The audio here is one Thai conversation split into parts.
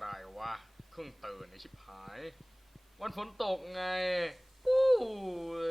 อะไรวะเพิ่งตื่นในชิบหาย วันฝนตกไงอู้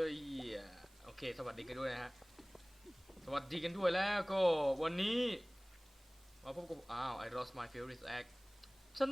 ยเหี้ยโอเค สวัสดีกันด้วยนะฮะ สวัสดีกันด้วยแล้วก็วันนี้มาพบกับอ้าว I lost my favorite act ฉัน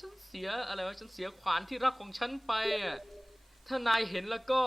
ฉันเสียอะไรวะ ฉันเสียขวานที่รักของฉันไปอะ ถ้านายเห็นแล้วก็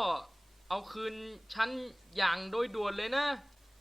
เอาคืนฉันอย่างโดยด่วนเลยนะ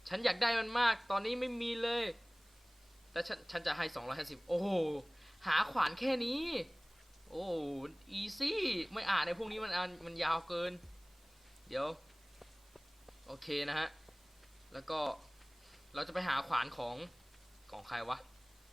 ฉันอยากได้มันมาก ตอนนี้ไม่มีเลย แต่ฉัน ฉันจะให้ 250 โอ้โห หาขวานแค่นี้ โอ้อีซี่ไม่อ่านในพวกนี้มันอ่านมันยาวเกิน เดี๋ยว โอเคนะฮะ แล้วก็เราจะไปหาขวานของของใครวะ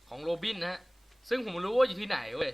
ของโรบินนะฮะ ซึ่งผมรู้ว่าอยู่ที่ไหนเว้ย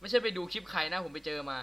ไม่ใช่ไปดูคลิปใครนะ ผมไปเจอมา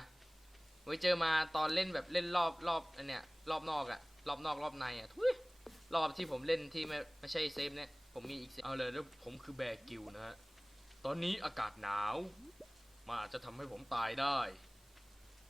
ผมไปเจอมาตอนเล่นแบบเล่นรอบรอบอันเนี้ยรอบนอกอะรอบนอกรอบในอะทุยรอบที่ผมเล่นที่ไม่ไม่ใช่เซฟเนี่ย ผมมีอีกเซฟเอาเลยแล้วผมคือแบกิวนะฮะ ตอนนี้อากาศหนาวมันอาจจะทำให้ผมตายได้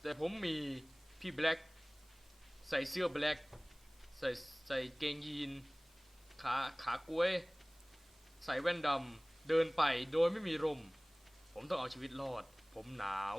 แต่ผมมีพี่แบล็กใส่เสื้อแบล็กใส่ใส่เกงยีน ขาขากล้วย ใส่แว่นดำเดินไปโดยไม่มีร่ม ผมต้องเอาชีวิตรอด ผมหนาว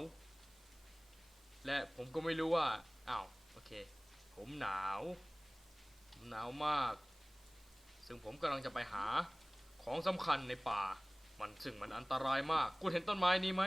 และผมก็ไม่รู้ว่าอ้าวโอเค ผมหนาวผมหนาวมาก ซึ่งผมกำลังจะไปหาของสำคัญในป่า มันซึ่งมันอันตรายมาก คุณเห็นต้นไม้นี้ไหม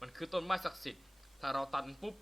มันคือต้นไม้ศักดิ์สิทธิ์ ถ้าเราตัดมันปุ๊บ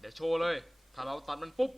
เดี๋ยวโชว์เลย ถ้าเราตัดมันปุ๊บ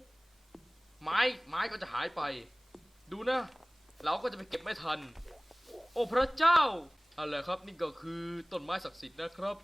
ไม้ ไม้ก็จะหายไป ดูนะ เราก็จะไปเก็บไม่ทัน โอ้พระเจ้า อะไรครับ นี่ก็คือต้นไม้ศักดิ์สิทธิ์นะครับ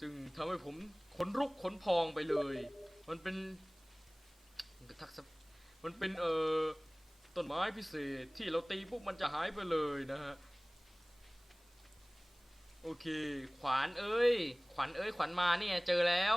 ซึ่งทำให้ผมขนลุกขนพองไปเลย มันเป็นทักษะมันเป็นเอ่อต้นไม้พิเศษที่เราตีปุ๊บมันจะหายไปเลยนะฮะ โอเค ขวานเอ้ย ขวัญเอ้ย ขวัญมาเนี่ยเจอแล้ว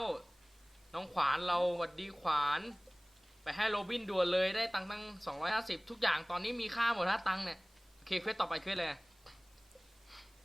น้องขวานเราหวัดดีขวาน ไปให้โรบินด่วนเลยได้ตังค์ตั้ง250ทุกอย่างตอนนี้มีค่าหมดนะตังค์เนี่ย โอเคเควสต่อไปเควสเลย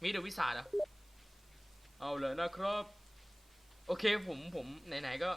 มีเดอะวิสาเหรอเอาเลยนะครับ โอเคผมผมไหนๆก็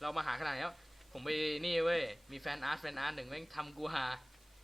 เรามาหาขนาดแล้ว ผมไปนี่เว้ย มีแฟนอาร์ตแฟนอาร์ตหนึ่งแม่งทำกูหา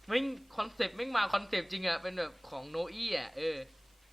แม่งคอนเซปต์แม่งมาคอนเซปต์จริงอะเป็นแบบของโนอี้อะเออ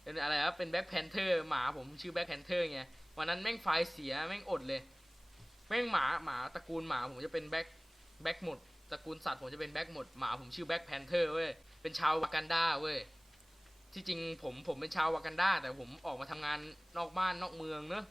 เป็นอะไรครับเป็นแบ็คแพนเทอร์หมาผมชื่อแบ็คแพนเทอร์ไงวันนั้นแม่งไฟเสียแม่งอดเลย แม่งหมาหมาตระกูลหมาผมจะเป็นแบ็คแบ็คหมดตระกูลสัตว์ผมจะเป็นแบ็คหมดหมาผมชื่อแบ็คแพนเทอร์เว้ยเป็นชาววากันดาเว้ยที่จริงผมผมเป็นชาววากันดาแต่ผมออกมาทำงานนอกบ้านนอกเมืองเนอะ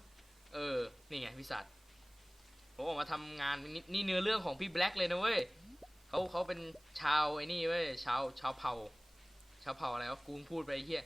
เออนี่ไงพิสัตผมออกมาทำงานนี่นี่เนื้อเรื่องของพี่แบล็กเลยนะเว้ยเขาเขาเป็นชาวไอ้นี่เว้ยชาวชาวเผ่า ชาวเผ่าอะไรวะกูพูดไปเฮีย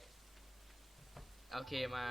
โอเคมา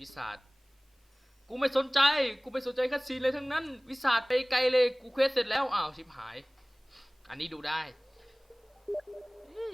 วิสาดกูไม่สนใจ กูไม่สนใจคัดซีนเลยทั้งนั้น วิสาดไปไกลเลย กูเควสเสร็จแล้วอ้าวชิบหาย อันนี้ดูได้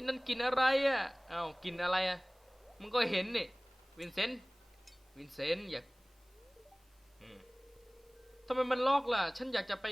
นั่นกินอะไรอะเอ้ากินอะไรอะมึงก็เห็นนี่วินเซนต์วินเซนต์อยากทำไมมันลอกล่ะ ฉันอยากจะไป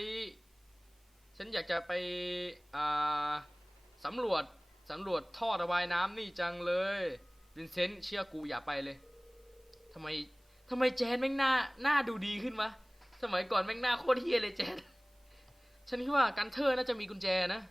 ฉันอยากจะไปอ่าสำรวจสำรวจท่อระบายน้ำนี่จังเลย วินเซนต์เชื่อกูอย่าไปเลย ทำไมทำไมแจนแม่งหน้าหน้าดูดีขึ้นวะสมัยก่อนแม่งหน้าโคตรเฮียเลยแจนฉันคิดว่ากันเทอร์น่าจะมีกุญแจนะ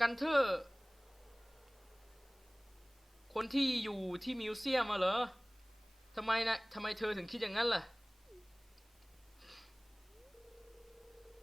กันเทอร์ คนที่อยู่ที่มิวเซียมมาเหรอทำไมนะทำไมเธอถึงคิดอย่างนั้นล่ะ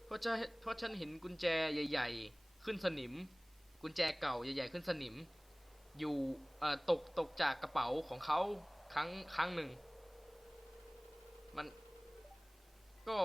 เพราะจะเพราะฉันเห็นกุญแจใหญ่ ๆ ขึ้นสนิม กุญแจเก่าใหญ่ ๆ ขึ้นสนิม อยู่เอ่อตกตกจากกระเป๋าของเขาครั้งครั้งหนึ่ง มัน ก็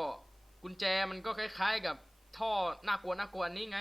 กุญแจมันก็คล้ายๆกับท่อน่ากลัวน่ากลัวอันนี้ไง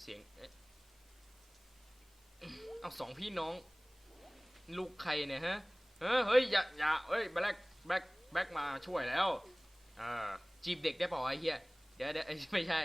เสียงเอ๊ะเอาสองพี่น้อง ลูกใครเนี่ยฮะเออเฮ้ยอย่าอย่าเฮ้ยแบล็กแบล็กแบล็กมาช่วยแล้วอ่าจีบเด็กได้ป่าวะไอ้เหี้ยเดี๋ยวเดี๋ยวไม่ใช่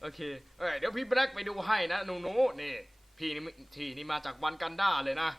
โอเคเอ้ยเดี๋ยวพี่แบล็กไปดูให้นะหนูหนูนี่พี่นี่ที่นี่มาจากวันกันด้าเลยนะ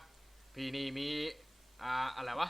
พี่นี่มีอ่าอะไรวะ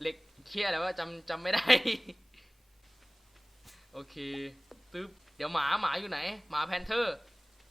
เหล็กเคียอะไรวะจำจำไม่ได้ โอเคตึ๊บเดี๋ยวหมาหมาอยู่ไหน หมาแพนเทอร์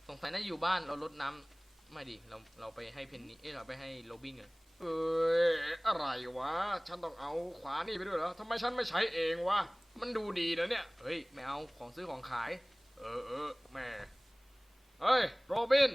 สงสัยน่าอยู่บ้านเราลดน้ำไม่ดิเราเราไปให้เพนนี่เอ้เราไปให้โรบินกันเอ้ยอะไรวะ ฉันต้องเอาขวานี่ไปด้วยเหรอทำไมฉันไม่ใช้เองวะ มันดูดีนะเนี่ย เฮ้ยไม่เอาของซื้อของขาย เออเออแม่เฮ้ย โรบิน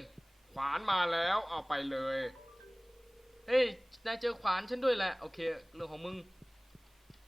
ขวานมาแล้วเอาไปเลย เฮ้ย นายเจอขวานฉันด้วยแหละ โอเค เรื่องของมึง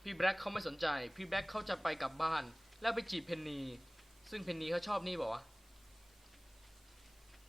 พี่แบล็คเขาไม่สนใจ พี่แบล็คเขาจะไปกลับบ้าน แล้วไปจีบเพนนี ซึ่งเพนนีเขาชอบนี่บอกว่า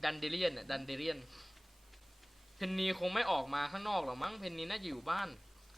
ดันเดเลียนน่ะดันเดเลียน เพนนีคงไม่ออกมาข้างนอกหรอกมั้ง เพนนีน่าจะอยู่บ้าน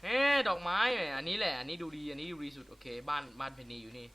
เฮ้ดอกไม้อันนี้แหละ อันนี้ดูดี อันนี้ดูดีสุด โอเค บ้านบ้านเพนนีอยู่นี่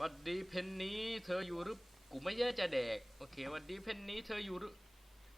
วัดดีเพนนีเธออยู่หรือกูไม่แย่จะแดก โอเควัดดีเพนนีเธออยู่หรือ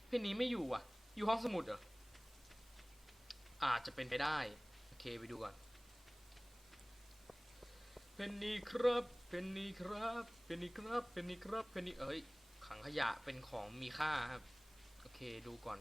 เพนนีไม่อยู่อะ อยู่ห้องสมุดเหรอ อาจจะเป็นไปได้ โอเคไปดูก่อน เพนนีครับ เพนนีครับ เพนนีครับ เพนนีครับ เพนนีเอ้ย ขังขยะเป็นของมีค่าครับ โอเคดูก่อน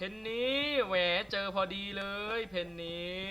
เพนนี้แหวเจอพอดีเลย เพนนี้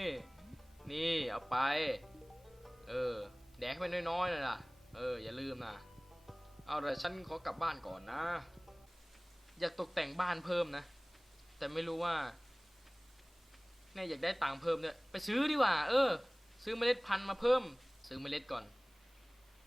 นี่เอาไป เออ แดกไปน้อยๆเลยล่ะ เออ อย่าลืมนะ เอาละฉันขอกลับบ้านก่อนนะ อยากตกแต่งบ้านเพิ่มนะ แต่ไม่รู้ว่าเน่อยากได้ตังค์เพิ่มเนี่ยไปซื้อดีกว่า เออ ซื้อเมล็ดพันธุ์มาเพิ่ม ซื้อเมล็ดก่อน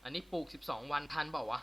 อันนี้ปลูก 12 วันทันเปล่าวะ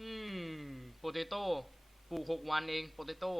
อืม โปเตโต้ ปลูก 6 วันเอง โปเตโต้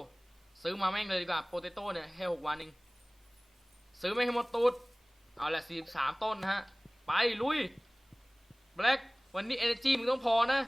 ซื้อมาแม่งเลยดีกว่าโปเตโต้เนี่ยแค่6วันเองซื้อไม่ให้หมดตูดเอาละ43ต้นนะฮะ ไปลุยแบล็กวันนี้เอเนจีมึงต้องพอนะ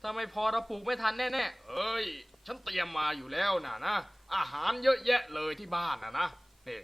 ถ้าไม่พอเราปลูกไม่ทันแน่ๆเอ้ย ฉันเตรียมมาอยู่แล้วนะนะ อาหารเยอะแยะเลยที่บ้านนะนะนี่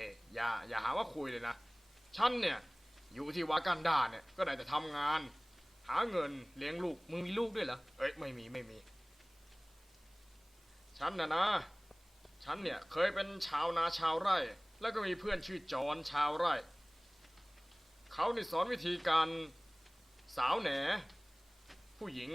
นี่อย่าอย่าหาว่าคุยเลยนะ ฉันเนี่ยอยู่ที่วากันดาเนี่ยก็ได้แต่ทำงาน หาเงินเลี้ยงลูกมึงมีลูกด้วยเหรอเอ้ยไม่มีไม่มี ฉันนะนะ ฉันเนี่ยเคยเป็นชาวนาชาวไร่ แล้วก็มีเพื่อนชื่อจอนชาวไร่ เขานี่สอนวิธีการสาวแหน ผู้หญิง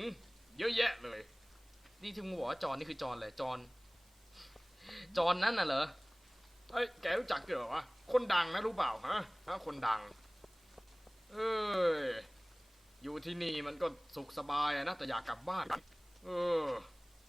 เยอะแยะเลย นี่ที่มึงบอกว่าจอนนี่คือจอนเลยจอนจอนนั่นน่ะเหรอเอ้ยแกรู้จักเหรอวะคนดังนะรู้เปล่าฮะฮะคนดัง เอ้ยอยู่ที่นี่มันก็สุขสบายอะนะแต่อยากกลับบ้าน เออ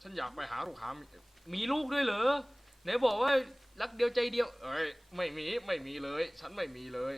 ฉันอยากไปหาลูกหาเมียมีลูกด้วยเหรอไหนบอกว่ารักเดียวใจเดียว เอ้ยไม่มีไม่มีเลย ฉันไม่มีเลย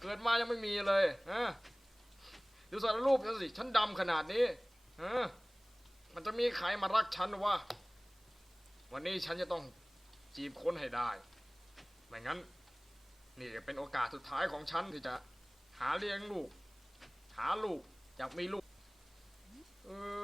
เกิดมายังไม่มีเลยฮะดูสารรูปฉันสิฉันดำขนาดนี้ฮะมันจะมีใครมารักฉันวะวันนี้ฉันจะต้องจีบคนให้ได้ไม่งั้น นี่เป็นโอกาสสุดท้ายของฉันที่จะหาเลี้ยงลูก หาลูกอยากมีลูก เอ้ย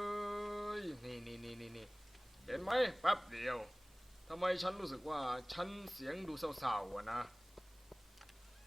นี่นี่นี่นี่นี่เห็นไหมแป๊บเดียวทำไมฉันรู้สึกว่าฉันเสียงดูเศร้าๆอะนะ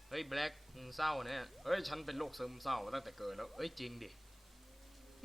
เฮ้ยแบล็กมึงเศร้าเนี่ยเฮ้ยฉันเป็นโรคซึมเศร้าตั้งแต่เกิดแล้ว เอ้ยจริงดิ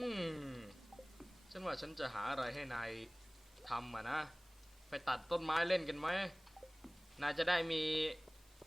อืม ฉันว่าฉันจะหาอะไรให้นายทำอะนะ ไปตัดต้นไม้เล่นกันไหมนายจะได้มี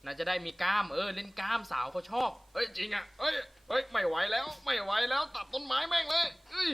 นายจะได้มีกล้ามเออเล่นกล้ามสาวเขาชอบ เอ้ยจริงอะเอ้ยเอ้ยไม่ไหวแล้ว ไม่ไหวแล้ว ตัดต้นไม้แม่งเลยเอ้ย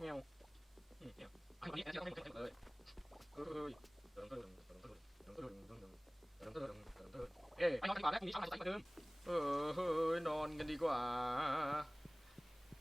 เฮ้ยเฮ้ยเฮ้ยเฮ้ยเฮ้ยพอเงี้ยอืมเงี้ยไอ้คนนี้ไอ้ที่เขาไม่เคยเอ้ยเอ้ยเอ้ยไปนอนกันดีกว่าแล้วพรุ่งนี้เช้ามาสดใสเหมือนเดิมเออเฮ้ยนอนกันดีกว่า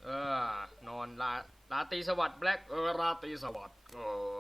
เออนอนลาลาตีสวัสดิ์แบล็กเออราตีสวัสดิ์เออ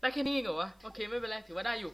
ได้แค่นี้เหรอวะโอเคไม่เป็นไรถือว่าได้อยู่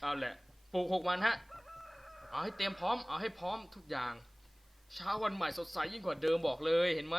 เอาแหละปลูกหกวันฮะ เอาให้เตรียมพร้อม เอาให้พร้อมทุกอย่าง เช้าวันใหม่สดใสยิ่งกว่าเดิมบอกเลยเห็นไหม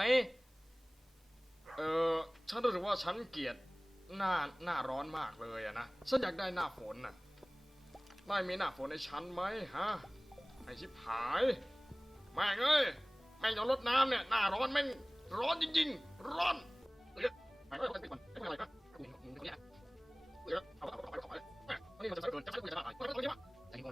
เออฉันรู้สึกว่าฉันเกลียดหน้าหน้าร้อนมากเลยอะนะ ฉันอยากได้หน้าฝนน่ะ ได้มีหน้าฝนให้ฉันไหมฮะ ไอชิบหาย แม่งเอ้ย แม่งเอารถน้ำเนี่ย หน้าร้อนแม่งร้อนจริงๆ ร้อน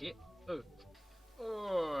เอ้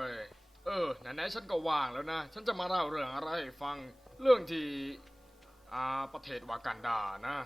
ยแม่งเออเออเออไม่คุยเออไหนๆฉันก็ว่างแล้วนะ ฉันจะมาเล่าเรื่องอะไรให้ฟังเรื่องที่อ่าประเทศวากันดานะ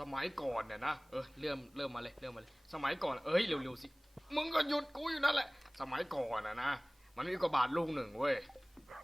สมัยก่อนเนี่ยนะเออเริ่มเริ่มมาเลยเริ่มมาเลย สมัยก่อนเอ้ยเร็วๆสิมึงก็หยุดกูอยู่นั่นแหละ สมัยก่อนนะนะมันมีอุกบาตลูกหนึ่งเว้ย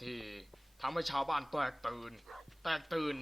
ที่ทำให้ชาวบ้านแตกตื่น แตกตื่น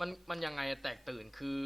มันมันยังไงแตกตื่นคือ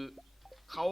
เขา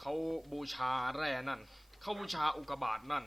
เขาบูชาแร่นั่นเขาบูชาอุกบาตนั่น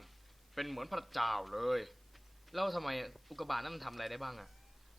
เป็นเหมือนพระเจ้าเลย แล้วทำไมอุกกาบาตนั้นมันทำอะไรได้บ้างอะ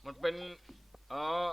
มันเป็นเออ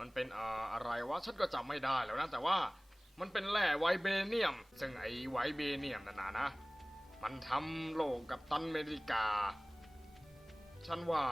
มันเป็นเอ่ออะไรวะฉันก็จำไม่ได้แล้วนะแต่ว่ามันเป็นแร่ไวเบเนียม ซึ่งไอไวเบเนียมนั่นนะนะ มันทำโลกกับตันอเมริกา ฉันว่า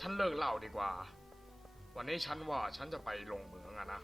ฉันเลิกเล่าดีกว่า วันนี้ฉันว่าฉันจะไปลงเหมืองอะนะ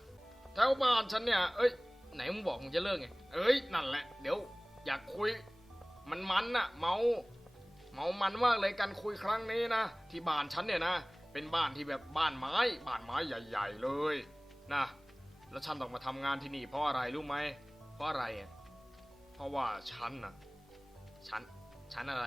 แถวบ้านฉันเนี่ย เอ้ย ไหนมึงบอกมึงจะเลิกไง เอ้ย นั่นแหละ เดี๋ยวอยากคุย มันมันอะเมาเมามันมากเลยการคุยครั้งนี้นะที่บ้านฉันเนี่ยนะ เป็นบ้านที่แบบบ้านไม้บ้านไม้ใหญ่ ๆ เลยนะแล้วฉันต้องมาทำงานที่นี่เพราะอะไรรู้ไหมเพราะอะไรอะเพราะว่าฉันน่ะฉันฉันอะไร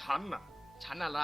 ฉันน่ะฉันอะไร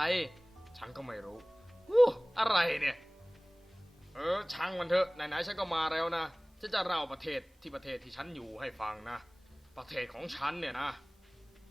ฉันก็ไม่รู้อู้อะไรเนี่ย เออช่างมันเถอะไหนๆฉันก็มาแล้วนะฉันจะเล่าประเทศที่ประเทศที่ฉันอยู่ให้ฟังนะ ประเทศของฉันเนี่ยนะ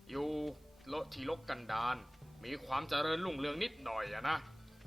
อยู่โลที่ลกกันดานมีความเจริญรุ่งเรืองนิดหน่อยอะนะ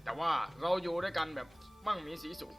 แต่ว่าเราอยู่ด้วยกันแบบมั่งมีสีสุข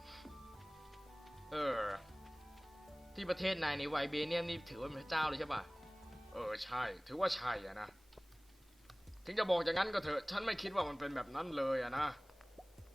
เออ ที่ประเทศนายในไวเบเนียมนี่ถือว่าเป็นพระเจ้าเลยใช่ปะเออใช่ ถือว่าใช่อะนะ ถึงจะบอกอย่างนั้นก็เถอะ ฉันไม่คิดว่ามันเป็นแบบนั้นเลยอะนะ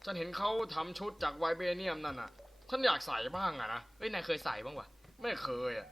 ฉันเห็นเขาทำชุดจากไวเบเนียมนั่นอะฉันอยากใส่บ้างอะนะเฮ้ยนายเคยใส่บ้างวะไม่เคยอะ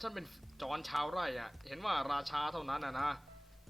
ฉันเป็นจอนชาวไร่อะเห็นว่าราชาเท่านั้นอะนะ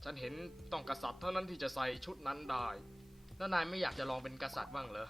ฉันเห็นต้องกษัตริย์เท่านั้นที่จะใส่ชุดนั้นได้ แล้วนายไม่อยากจะลองเป็นกษัตริย์บ้างเหรอ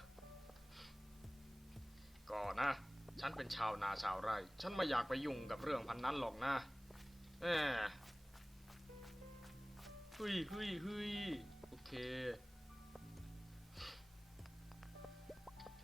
ก็นะ ฉันเป็นชาวนาชาวไร่ ฉันไม่อยากไปยุ่งกับเรื่องพันนั้นหรอกนะแหมเฮ้ยเฮ้ยเฮ้ยโอเค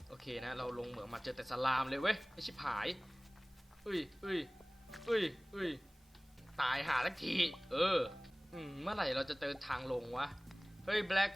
โอเคนะ เราลงเหมืองมาเจอแต่สลามเลยเว้ย ไอชิบหายเอ้ยเอ้ย เอ้ยเอ้ยตายหาลักที เออ อืม เมื่อไหร่เราจะเจอทางลงวะ เฮ้ยแบล็ก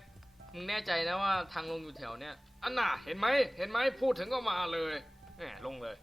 มึงแน่ใจนะว่าทางลงอยู่แถวเนี้ย อันน่ะ เห็นไหม เห็นไหม พูดถึงก็มาเลยแหมลงเลย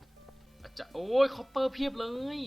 อาจจะ โอ้ยคอปเปอร์เพียบเลย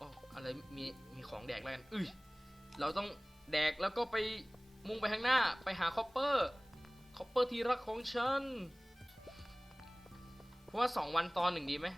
อ๋ออะไร มี มีของแดกแล้วกันอุ้ย เราต้องแดกแล้วก็ไปมุ่งไปข้างหน้า ไปหาคอปเปอร์ คอปเปอร์ที่รักของฉัน เพราะว่าสองวันตอนหนึ่งดีไหม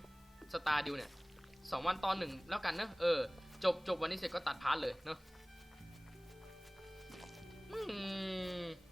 สตาร์ดิวเนี่ย สองวันตอนหนึ่งแล้วกันเนอะเออ จบจบวันนี้เสร็จก็ตัดพาร์ทเลยเนอะ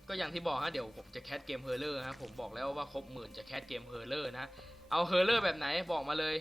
ก็อย่างที่บอกฮะเดี๋ยวผมจะแคสเกมเฮอร์เลอร์ฮะผมบอกแล้วว่าครบหมื่นจะแคสเกมเฮอร์เลอร์นะเอาเฮอร์เลอร์แบบไหนบอกมาเลย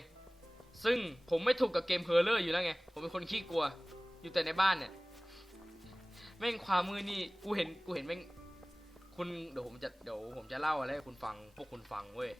ซึ่งผมไม่ถูกกับเกมเฮอร์เลอร์อยู่แล้วไงผมเป็นคนขี้กลัว อยู่แต่ในบ้านเนี่ยแม่งความมือนี่กูเห็นกูเห็นแม่งคุณเดี๋ยวผมจะเดี๋ยวผมจะเล่าอะไรให้คุณฟังพวกคุณฟังเว้ย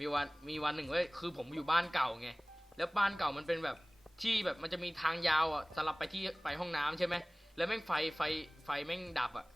มีวันมีวันหนึ่งเว้ยคือผมอยู่บ้านเก่าไง แล้วบ้านเก่ามันเป็นแบบที่แบบมันจะมีทางยาวอะสลับไปที่ไปห้องน้ำใช่ไหมแล้วแม่งไฟไฟไฟแม่งดับอะ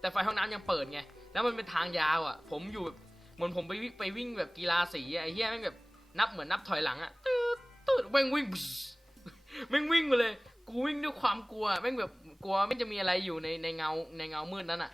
แต่ไฟห้องน้ำยังเปิดไงแล้วมันเป็นทางยาวอะ ผมอยู่แบบเหมือนผมไปวิไปวิ่งแบบกีฬาสีไอ้เหี้ยแม่งแบบนับเหมือนนับถอยหลังอะตืดตืดแม่งวิ่งแม่งวิ่งมาเลย กูวิ่งด้วยความกลัวแม่งแบบกลัวไม่งจะมีอะไรอยู่ในในเงาในเงามืดนั้นอะ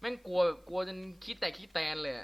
แม่งกลัวแบบกลัวจนคิดแต่คิดแตนเลย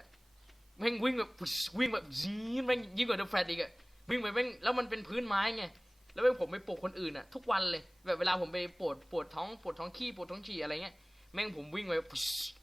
แม่งวิ่งแบบวิ่งแบบยีดแม่งยิ่งกว่าเดอะแฟลอีกอะ วิ่งไปแม่งแล้วมันเป็นพื้นไม้ไงแล้วแม่งผมไปปลุกคนอื่นอะทุกวันเลย แบบเวลาผมไปปวดปวดท้องปวดท้องขี้ปวดท้องฉี่อะไรเงี้ยแม่งผมวิ่งไป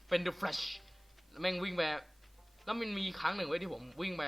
เป็นเดอะแฟลชแม่งวิ่งไปแล้วมันมีครั้งหนึ่งเว้ยที่ผมวิ่งไป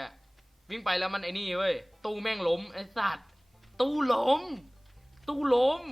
วิ่งไปแล้วมันไอ้นี่เว้ยตู้แม่งล้มไอ้สัตว์ตู้ล้ม ตู้ล้ม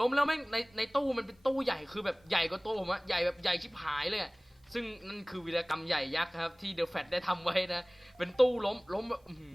ล้มแล้วแม่งในในตู้มันเป็นตู้ใหญ่คือแบบใหญ่กว่าตัวผมอะใหญ่แบบใหญ่ชิบหายเลยอะ ซึ่งนั่นคือวีรกรรมใหญ่ยักษ์ครับ ที่เดอะแฟตได้ทำไว้นะ เป็นตู้ล้มล้ม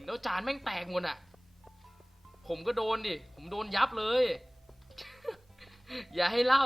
แล้วจานแม่งแตกหมดอะ ผมก็โดนดิ ผมโดนยับเลย อย่าให้เล่า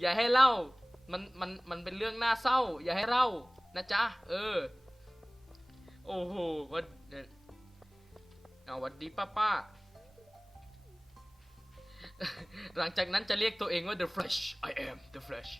อย่าให้เล่า มันมันมันเป็นเรื่องน่าเศร้า อย่าให้เล่านะจ๊ะ เออ โอ้โหวันเอาวันดีป้าป้าหลังจากนั้นจะเรียกตัวเองว่า The Flash I am The Flash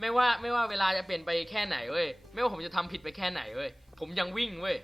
ไม่ว่าไม่ว่าเวลาจะเปลี่ยนไปแค่ไหนเว้ยไม่ว่าผมจะทำผิดไปแค่ไหนเว้ยผมยังวิ่งเว้ย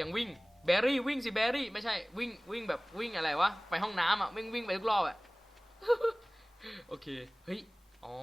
ยังวิ่งแบรี่วิ่งสิแบรี่ไม่ใช่วิ่งวิ่งแบบวิ่งอะไรวะไปห้องน้ำอะวิ่งวิ่งไปทุกรอบอะโอเคเฮ้ยอ๋อ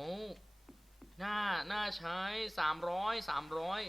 หน้าหน้าใช้สามร้อยสามร้อย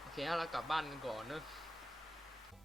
โอเคเอาเรากลับบ้านกันก่อนเนอะ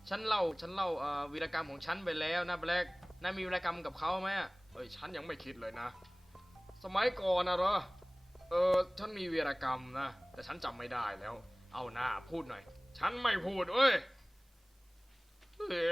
ฉันเล่าฉันเล่าวีรกรรมของฉันไปแล้วนะแบล็กนายมีวีรกรรมกับเขาไหมอะเอ้ยฉันยังไม่คิดเลยนะ สมัยก่อนนะเหรอ ออฉันมีวีรกรรมนะ แต่ฉันจำไม่ได้แล้ว เอาหน้าพูดหน่อย ฉันไม่พูดเอ้ยเฮ้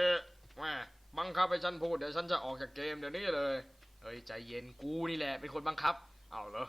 แม่บังคับให้ฉันพูดเดี๋ยวฉันจะออกจากเกมเดี๋ยวนี้เลยเอ้ยใจเย็นกูนี่แหละเป็นคนบังคับ เอาเหรอ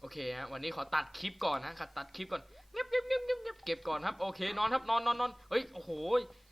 โอเคฮะวันนี้ขอตัดคลิปก่อนนะขัดตัดคลิปก่อนเงียบเงียบเงียบเงียบเงียบเก็บก่อนครับโอเคนอนครับนอนนอนนอนเฮ้ยโอ้โห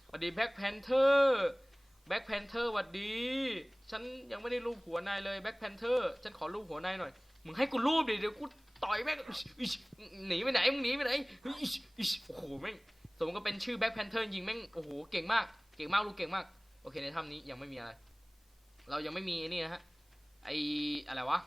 สวัสดีแบ็คแพนเทอร์ แบ็คแพนเทอร์สวัสดี ฉันยังไม่ได้รูปหัวนายเลยแบ็คแพนเทอร์ฉันขอรูปหัวนายหน่อย มึงให้กูรูปดิเดี๋ยวกูต่อยแม่งหนีไปไหนมึงหนีไปไหนโอ้โหแม่งสมมติก็เป็นชื่อแบ็คแพนเทอร์จริงแม่งโอ้โหเก่งมากเก่งมากลูกเก่งมาก โอเคในถ้ำนี้ยังไม่มีอะไร เรายังไม่มีนี่นะฮะไออะไรวะ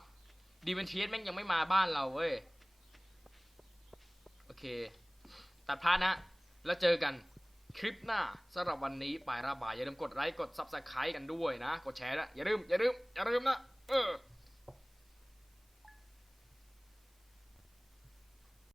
ดีเวนเทียสแม่งยังไม่มาบ้านเราเว้ยโอเค ตัดพาร์ทนะ แล้วเจอกัน คลิปหน้าสำหรับวันนี้ปลายระบายอย่าลืมกดไลค์กดซับสไครต์กันด้วยนะ กดแชร์นะอย่าลืมอย่าลืมอย่าลืมนะเออ